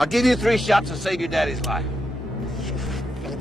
I'll give you three shots to save your daddy's life.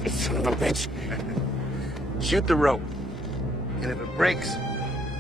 Son of a bitch. Shoot the rope. And if it breaks,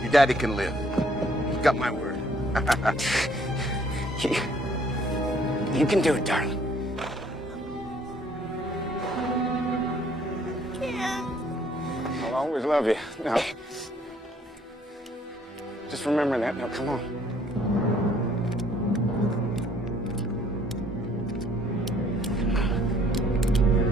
your daddy can live. You got my word. you, you can do it, darling. I'll always love you. Now, just remember that. Now, come on.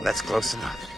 That's close enough.